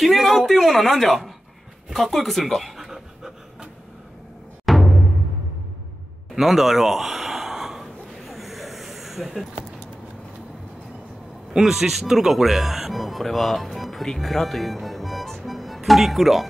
決め顔っていうものは何じゃ？かっこよくするんか。なんだあれは？お主知っとるかこれ。これはプリクラというものでございますプリクラ。はい、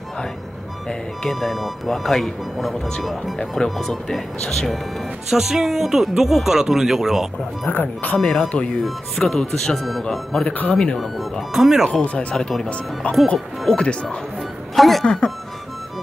えー現代の若い女子たちがえーこれをこぞって写真を撮ると写真をと、どこから撮るんじゃこれは？これは中にカメラという姿を映し出すものがまるで鏡のようなものがカメラか？搭載されておりますあここ奥ですなハゲ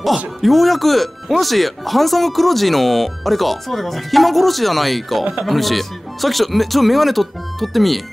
あ、ようやく、お主、ハンサムクロジの、あれか？そうでございます暇殺しじゃないか、お主。さっきちょ、め、ちょ、メガネと、取ってみ。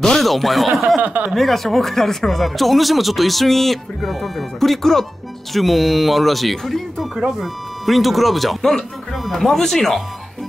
誰だお前は？目がしょぼくなるでござるちょ、お主もちょっと一緒に、プリクラ撮るでござるプリクラ注文あるらしい。プリントクラブプリントクラブじゃん。なんだ？眩しいな。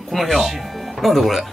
この部屋。なんだこれ？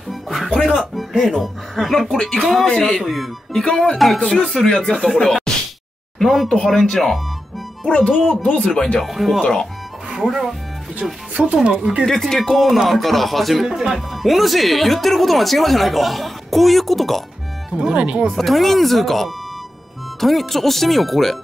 これが例のなんかこれ、いかがわしい。といういかがわしい。チューするやつか、これは。なんとハレンチな。これはどう、どうすればいいんじゃ？ここっから。これは一応外の受受付付コーナーから始め。お主、言ってることが違うじゃないか。こういうことか。どともどれに？のコースで多人数か他人、ちょ、押してみよう、これ。あ、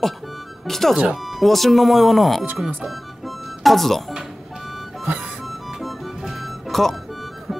来たぞ。わしの名前はな、打ち込みますか？カズだ。か、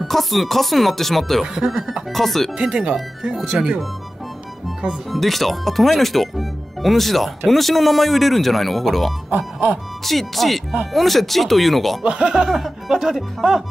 カス、カスになってしまったよ。カス、点々がこちらに数できた。あ、隣の人。お主だ。お主の名前を入れるんじゃないの？か、これは。ああチ、チ、お主はチというのか。待って待ってあ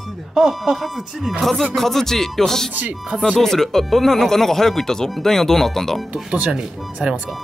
数地になるカズ、カズチ。よし。ちな、どうする？あ、あな、なんか、なんか早く言ったぞ。ダイヤどうなったんだ？どどちらにされますか？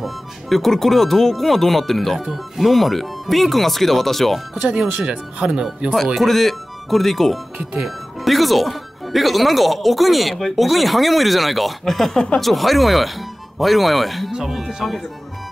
殿え、これ、これはどこがどうなってるんだ？えっと。ノーマル。ピンクが好きだ、私は。こちらでよろしいんじゃないですか？春の装いはい、これで、これで行こう。決定。行くぞ。行くぞ。なんか奥に 奥にハゲもいるじゃないか。ちょ入るがよい。入るがよい。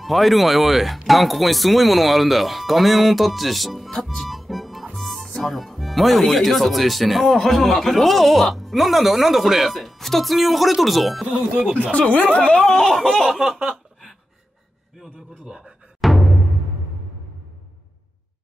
入るがよい。なんかここにすごいものがあるんだよ。画面をタッチしタッチ？触るのか。前を向いて撮影してね。ああ始まったおおおなんなんだなんだこれ。二つに分かれとるぞ。どういうことだ？上の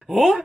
子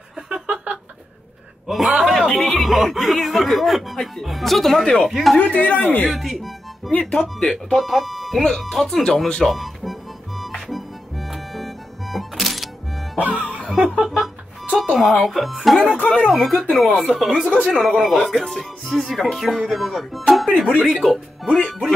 なギリギリギリギリうまく。入ってちょっと待てよ。ビューティーラインにに立ってたたおね立つんじゃんお主ら。ちょっとまあ上のカメラを向くってのは難しいななかなか。指示が急でござる。ちょっぴりブリブリブリブリ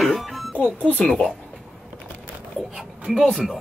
こうこうすんのか？こうどうすんだ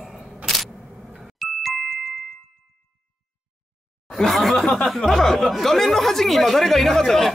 なんか画面の端に今誰かいなかったら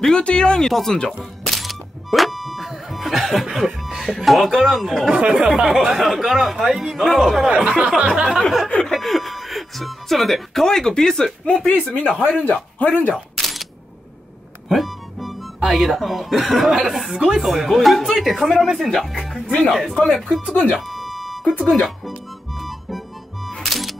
ビューティーラインに立つんじゃんえわからんの。わからん。タイミングがわからないちょっと待って可愛い子ピースもうピースみんな入るんじゃ入るんじゃんあいけたすごいかもくっついてカメラ目線じゃんみんなカメラくっつくんじゃんくっつくんじゃん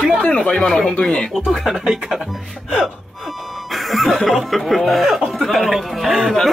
決まってるのか今の本当に。音がないから。な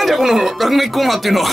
んじゃこの落書きコーナーっていうの？は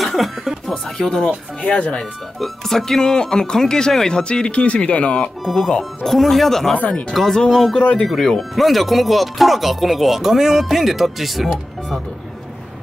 そう先ほどの部屋じゃないですか。さっきのあの関係者以外立ち入り禁止みたいなここか。この部屋だな。まさに。画像が送られてくるよ。なんじゃこの子はトラかこの子は。画面をペンでタッチする。おスタート。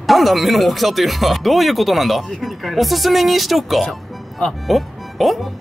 なんだ目の大きさっていうのは。どういうことなんだ？おすすめにしておくか。あお？お？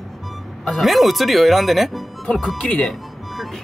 あじゃあ。目の写りを選んでね。このくっきりで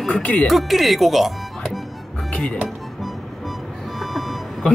くっきりで。くっきりで。いこうか。はい。くっきりで。ん？こ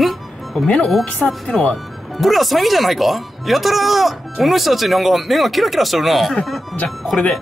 れ目の大きさってのはこれは詐欺じゃないか？やたらお主たちなんか目がキラキラしてるな。じゃあこれで。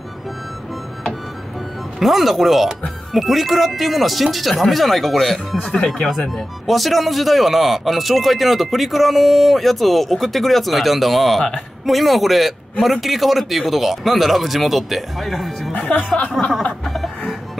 なんだこれは？もうプリクラっていうものは信じちゃダメじゃないかこれ。してはいけませんね。わしらの時代はなあの紹介ってなるとプリクラのやつを送ってくるやつがいたんだが、はい。もう今はこれまるっきり変わるっていうことがなんだラブ地元って。アイラブ地元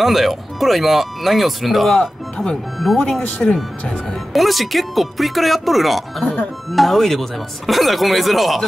なんだよ。これは今何をするんだ？これは多分ローディングしてるんじゃないですかね。お主結構プリクラやっとるな。あのナウイでございます。なんだこの絵面は。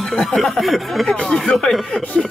ひどい。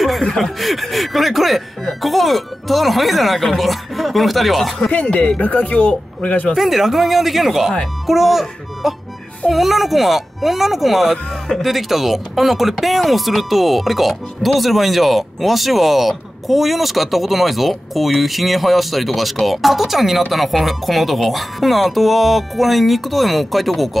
これこれここただのハゲじゃない。かこのこの二人はペンで落書きをお願い。しますペンで落書きができるのか、はい。これはあ女の子が女の子が出てきたぞあのこれペンをするとあれかどうすればい。い。んじゃわしはこういうのしかやったことないぞ。こういうひげ生やしたりとかしか。加トちゃんになったなこのこの男。ほなあとはここら辺肉とでも書いておこうか。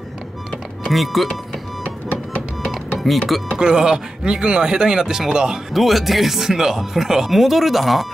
肉。肉。これは肉が下手になってしもうた。どうやって消すんだ？これは戻るだな。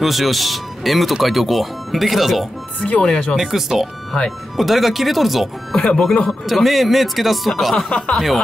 よしよし。M と書いておこう。できたぞ。次お願いします。ネクスト。はい。これ誰か切れとるぞ。これは僕のじゃあ目目つけ出すとか。目を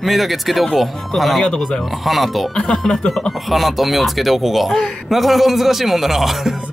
目だけつけておこう。ありがとうございます。鼻と。鼻と。鼻と。目をつけておこうか。なかなか難しいもんだな。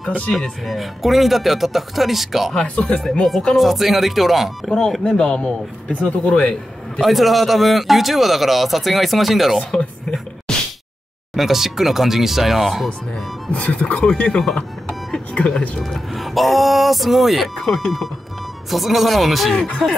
難しいですね。これに至ってはたった2人しかはいそうですね。もう他の撮影ができておらん。他のメンバーはもう別のところへあいつらは多分 YouTuber だから撮影が忙しいんだろそうですね。なんかシックな感じにしたいな。そうですね。ちょっとこういうのはいかがでしょうか。あーすごい。こういうのは。さすがだなお主。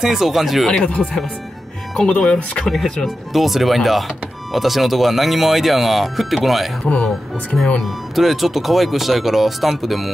センスを感じる。ありがとうございます今後ともよろしくお願いします。どうすればいいんだ？私のとこは何もアイデアが降ってこない。殿のお好きなように。とりあえずちょっと可愛くしたいからスタンプでも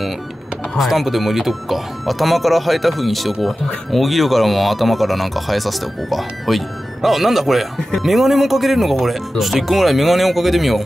はい。スタンプでも入れとくか、頭から生えた風にしておこう大喜利からも頭からなんか生えさせておこうか。はい。あなんだこれ？メガネもかけれるのかこれ？ちょっと1個ぐらいメガネをかけてみよう。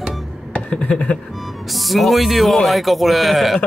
すごいではないかこれ。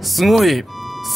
すごい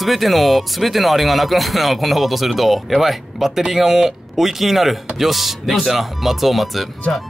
全ての全てのあれがなくなるなこんなことすると。やばい。バッテリーがもう追い気になる。よし。できたな。松を待つ。じゃあ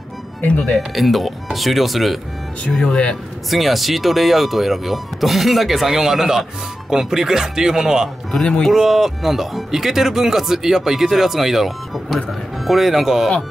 エンドで。エンド。終了する。終了で。次はシートレイアウトを選ぶよ。どんだけ作業があるんだ。このプリクラっていうものは。どれでもいい。これはなんだ？イケてる分割。やっぱイケてるやつがいいだろここれですかね。これなんかあ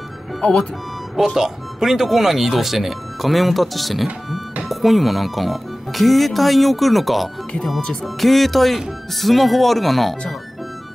あ終わって。終わった。プリントコーナーに移動してね。画面をタッチしてね。ここにもなんかが携帯に送るのか。携帯お持ちですか？携帯スマホはあるがな。じゃあ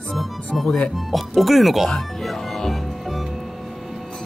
スマスマホで。あ送れるのか。いや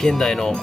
ー現代の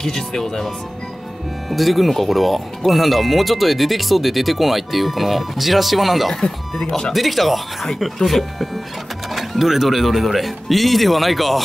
技術でございます。出てくるのかこれは。これなんだ。もうちょっとで出てきそうで出てこないっていうこのじらしはなんだ。出てきました。あ出てきたか。はいどうぞ。どれどれどれどれ。いいではないか。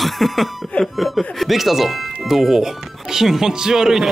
できたぞ。同胞。気持ち悪いな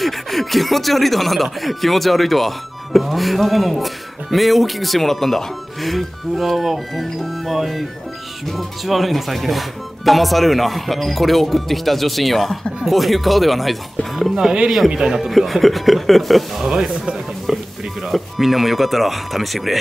気持ち悪いとはなんだ？気持ち悪いとは。なんだこの。目大きくしてもらったんだ。プリクラはほんまに気持ち悪いの最近。騙されるな。これを送ってきた女子には。こういう顔ではないぞ。みんなエイリアンみたいになってるんだ長いっすね最近のプリクラ。みんなもよかったら試してくれ